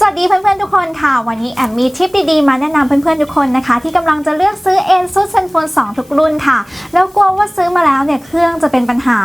สวัสดีเพื่อนๆทุกคนค่ะ วันนี้แอมมีทิปดีๆ มาแนะนำเพื่อนๆทุกคนนะคะ ที่กำลังจะเลือกซื้อ ASUS ZenFone 2 ทุกรุ่นค่ะ แล้วกลัวว่าซื้อมาแล้วเนี่ยเครื่องจะเป็นปัญหา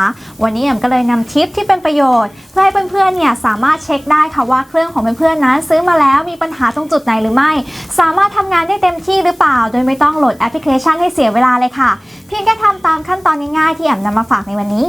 วันนี้แอมก็เลยนำทิปที่เป็นประโยชน์ เพื่อให้เพื่อนๆเนี่ยสามารถเช็คได้ค่ะว่าเครื่องของเพื่อนๆนั้น ซื้อมาแล้วมีปัญหาตรงจุดไหนหรือไม่ สามารถทำงานได้เต็มที่หรือเปล่า โดยไม่ต้องโหลดแอปพลิเคชันให้เสียเวลาเลยค่ะ เพียงแค่ทำตามขั้นตอนง่ายๆที่แอมนำมาฝากในวันนี้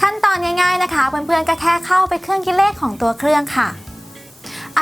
ขั้นตอนง่ายๆนะคะเพื่อนๆก็แค่เข้าไปเครื่องคิดเลขของตัวเครื่องค่ะ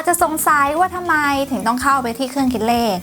จจะสงสัยว่าทำไมถึงต้องเข้าไปที่เครื่องคิดเลข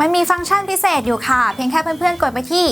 มันมีฟังก์ชันพิเศษอยู่ค่ะ เพียงแค่เพื่อนๆ กดไปที่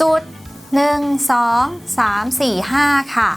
จุด 1 2 3 4 5 ค่ะ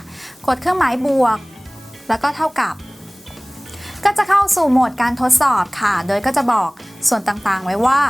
กดเครื่องหมายบวก แล้วก็เท่ากับ ก็จะเข้าสู่โหมดการทดสอบค่ะ โดยก็จะบอกส่วนต่างๆ ไว้ว่า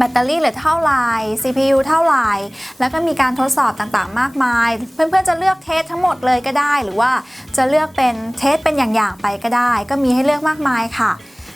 แบตเตอรี่เหลือเท่าไหร่ CPU เท่าไหร่ แล้วก็มีการทดสอบต่างๆ มากมาย เพื่อนๆ จะเลือกเทสทั้งหมดเลยก็ได้ หรือว่าจะเลือกเป็นเทสเป็นอย่างๆ ไปก็ได้ ก็มีให้เลือกมากมายค่ะ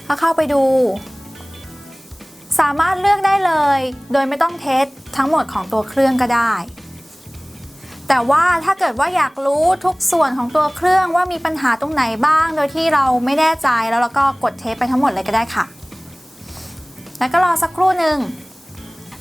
ก็เข้าไปดู สามารถเลือกได้เลย โดยไม่ต้องเทสทั้งหมดของตัวเครื่องก็ได้ แต่ว่าถ้าเกิดว่าอยากรู้ทุกส่วนของตัวเครื่องว่ามีปัญหาตรงไหนบ้าง โดยที่เราไม่แน่ใจแล้วเราก็กดเทสไปทั้งหมดเลยก็ได้ค่ะ แล้วก็รอสักครู่หนึ่ง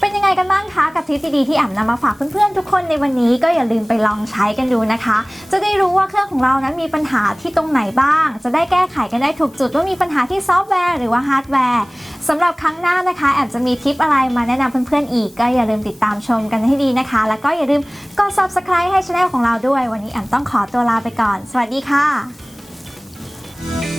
เป็นยังไงกันบ้างคะกับทริปดีๆที่แอมนำมาฝากเพื่อนๆทุกคนในวันนี้ก็อย่าลืมไปลองใช้กันดูนะคะ จะได้รู้ว่าเครื่องของเรานั้นมีปัญหาที่ตรงไหนบ้าง จะได้แก้ไขกันได้ถูกจุดว่ามีปัญหาที่ซอฟต์แวร์หรือว่าฮาร์ดแวร์สำหรับครั้งหน้านะคะ แอมจะมีทิปอะไรมาแนะนำเพื่อนๆอีก ก็อย่าลืมติดตามชมกันให้ดีนะคะ แล้วก็อย่าลืมกด subscribe ให้ช anel ของเราด้วย วันนี้แอมต้องขอตัวลาไปก่อน สวัสดีค่ะ